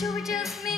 should we just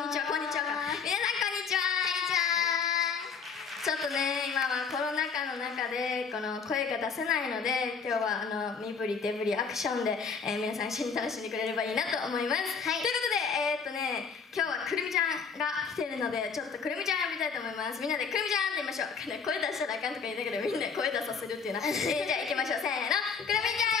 あの身振り手振りアクションで、えー皆さん一緒に楽しんでくれればいいなと思います、はい。ということでえーっとね今日はくるみちゃんが来てるのでちょっとくるみちゃん呼びたいと思います。みんなでくるみちゃんって言いましょう。声出したらあかんとか言いながらみんな声出させるっていうな、えーじゃあ行きましょう。せーの。くるみちゃん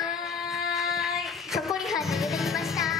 はーいひょっこりはんに出てきました。は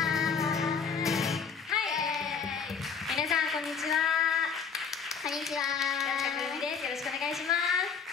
い。皆さんこんにちは。こんにちは。よろしくお願いします。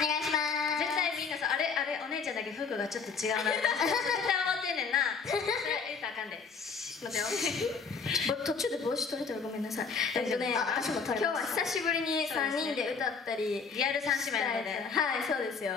お願いします絶対みんなさあれあれお姉ちゃんだけ服がちょっと違うなって思ってんねんな。それ言ったらあかんで。待ってよ。ぼ途中で帽子取れたらごめんなさい。えっとね今日は久しぶりに3人で歌ったりリアル三姉妹なので。はいそうですよ。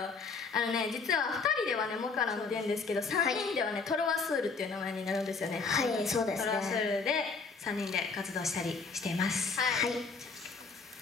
あのね実は2人ではねモカロンって言うんです。けど3人ではねトロワスールっていう名前になるんですよね。はいそうですトラスねルで3人で活動したりしています。はい。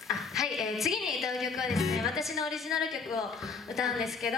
あはい、えー次に歌う曲はですね私のオリジナル曲を歌うんですけど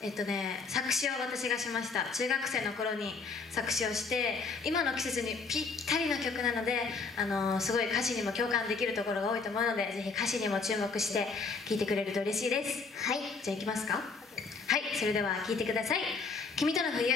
えっとね作詞を私がしました。中学生の頃に作詞をして今の季節にぴったりな曲なのであのーすごい歌詞にも共感できるところが多いと思うのでぜひ歌詞にも注目して聴いてくれると嬉しいです。はい。じゃあいきますか。はいそれでは聴いてください「君との冬」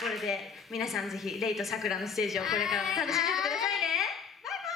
これで皆さんぜひレイとさくらのステージをこれからも楽しんでくださいね。バイバ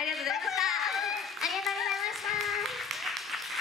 イ。ありがとうございました。ありがとうございました。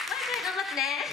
バイバイ。頑張ってね。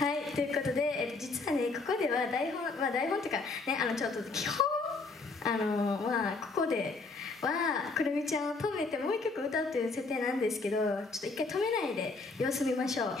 はい。ということで、えっと、実はねここでは台本まあ台本っていうかねあのちょっと基本あのまあここではくるみちゃんを止めてもう一曲歌うという設定なんですけどちょっと一回止めないで様子見ましょう。はい。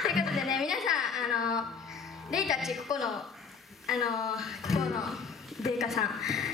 ということでね皆さんあのレイたちここのあのここのデイカさ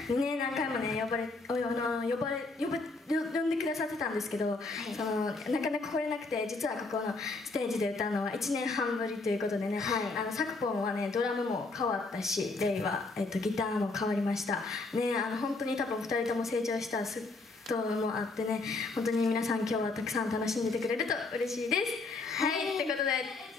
んにね何回もね呼ばれおあの呼ばれ呼ば呼呼んでくださってたんですけど、そのなかなか来れなくて実はここのステージで歌うのは1年半ぶりということでね、あのサクポンはねドラムも変わったしレイは、えっと、ギターも変わりました。ねあの本当に多分2人とも成長したすともあってね本当に皆さん今日はたくさん楽しんでてくれると嬉しいです。はい、とい。うことで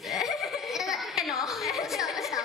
えのどうしたどうした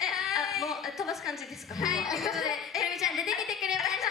えあもう飛ばす感じですか？はいということでくるみちゃん出てきてくれました。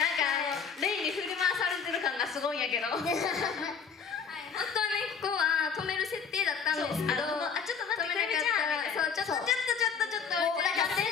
なんかあのレイに振り回されてる感がすごいんやけど。はい。本当はねここは止める設定だったんですけどあちょっと待って止めなかった。らそうちょっとそう。ちょっとちょっとちょっとちょっとなんか止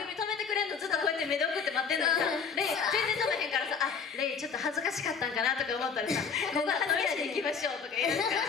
め止めてくれんの？ずっとこうやって目で送って待ってんのにさう。んレイ全然止めへんからさあレイちょっと恥ずかしかったんかなとか思ったらさここは試していきましょうとか言うから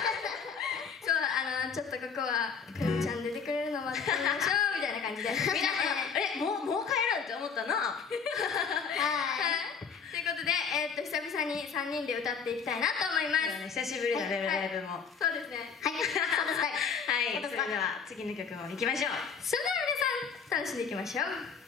そうあのちょっとここはくるみちゃん出てくれるの待ってみましょうみたいな感じで。みんなえもうもう帰るんって思ったな。ははい。ということで、えー、っと久々に3人で歌っていきたいなと思います、久しぶりだねライブも。そうですね。い。はい。そうですはいはい。それでは次の曲もいきましょう。それでは皆さん楽しんでいきましょう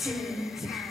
ツー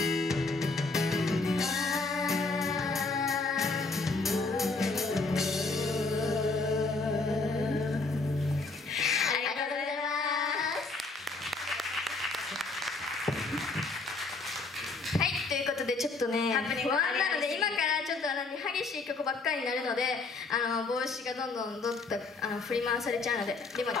しい曲ばっかりになるのであの帽子がどんどんどっとあの振り回されちゃうのでリボンで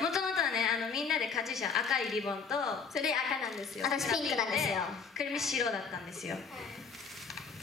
もともとはねあのみんなでカチューシャ赤いリボンとそれ赤なんですよ。私ピンクなんですよ。くるみ白だったんですよ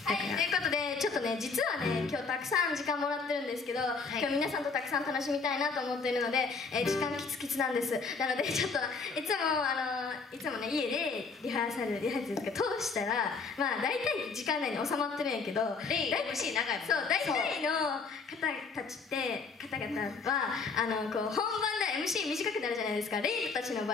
はい、ということでちょっとね実はね今日たくさん時間もらってるんですけど、今日皆さんとたくさん楽しみたいなと思っているので、えー時間キツキツなんです。なのでちょっといつもあのいつもね家でリハーサルリハーサルとか通したらまあ大体時間内に収まってるんやけど大 MC 長いそう大体の方たちって方々はあのこう本番で MC 短くなるじゃないですか。レイたちの場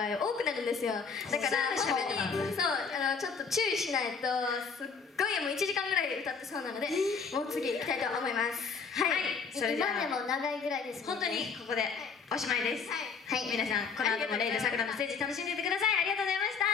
合多くなるんですよ。だからそうあのちょっと注意しないとすっごいもう1時間ぐらい歌ってそうなのでもう次行きたいと思います。はい、それじゃあ今でも長いぐらいですも本当にここでおしまいです。はい。皆さんこの後もレイとさくらのステージ楽しんでいってください。ありがとうございました。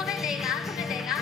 褒めていいか？褒めていいか？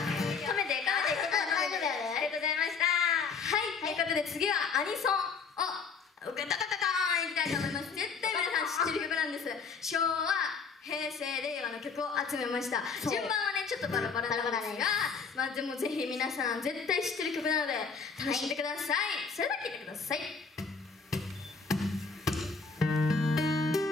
褒めていいか？大丈夫やでありがとうございましたはい、ということで次はアニソンをガタガタガーンいきたいと思います絶対皆さん知ってる曲なんです昭和平成令和の曲を集めました。順番はねちょっとバラバラなんですがまあでもぜひ皆さん絶対知ってる曲なので楽しんでください、は聴い。てく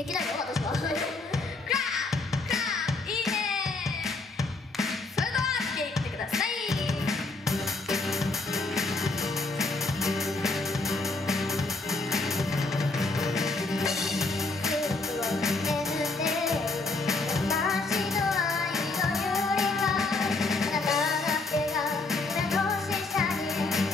できないの私は。